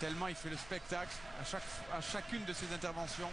Tellement il fait le spectacle à, chaque, à chacune de ses interventions.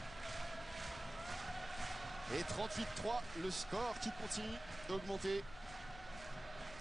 Et 38-3, le score qui continue d'augmenter.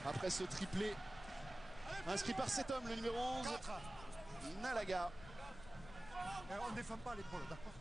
Après ce triplé inscrit par cet homme, le numéro 11, Nalaga. On ne défend pas l'épaule, d'accord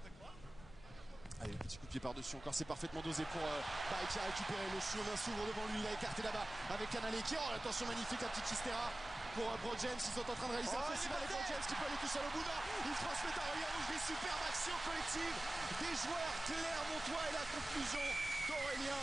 Allez, le petit coup de pied par-dessus encore, c'est parfaitement dosé pour euh, Barry qui a récupéré le chemin s'ouvre devant lui, il a écarté là-bas avec Canale qui, oh attention magnifique la petite Chistera pour euh, Bro James, ils sont en train de réaliser Oh, un festival et Bro passé James qui peut aller tout seul au bout, non, il transmet à Aurélien Rougerie, superbe action collective des joueurs Clermontois et la conclusion d'Aurélien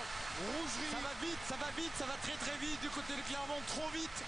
Rougerie. Ça va vite, ça va vite, ça va très très vite du côté de Clermont, trop vite.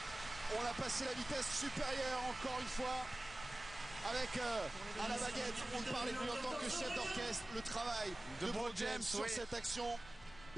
On a passé la vitesse supérieure encore une fois. Avec euh, à la baguette, on ne parlait plus en tant que chef d'orchestre. Le travail de, De Bro James sur cette action.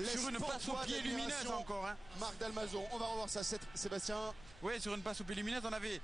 Sur une passe au pied lumineuse encore. Hein. Marc Dalmazo, on va revoir ça, Sébastien. Oui, sur une passe au pied lumineuse, on avait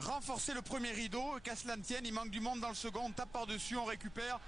renforcé le premier rideau. Qu'à cela ne tienne, il manque du monde dans le second. On tape par-dessus, on récupère.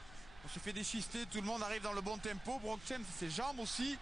On se fait déchister, tout le monde arrive dans le bon tempo. Brock James, ses jambes aussi,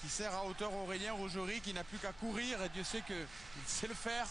qui sert à hauteur Aurélien Rougerie, qui n'a plus qu'à courir. Et Dieu sait qu'il sait le faire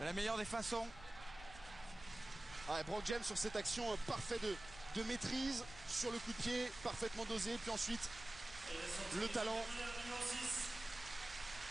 de la meilleure des façons. Ah, Brock James sur cette action euh, parfaite de, de maîtrise sur le coup de pied, parfaitement dosé. Puis ensuite, le talent.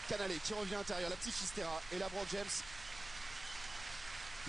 Canale qui revient intérieur, la petite Fistera et la Brock James.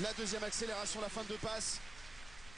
La deuxième accélération, la fin de deux passes.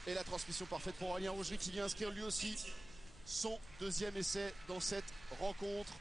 Et la transmission parfaite pour Aurélien Rougerie qui vient inscrire lui aussi son deuxième essai dans cette rencontre.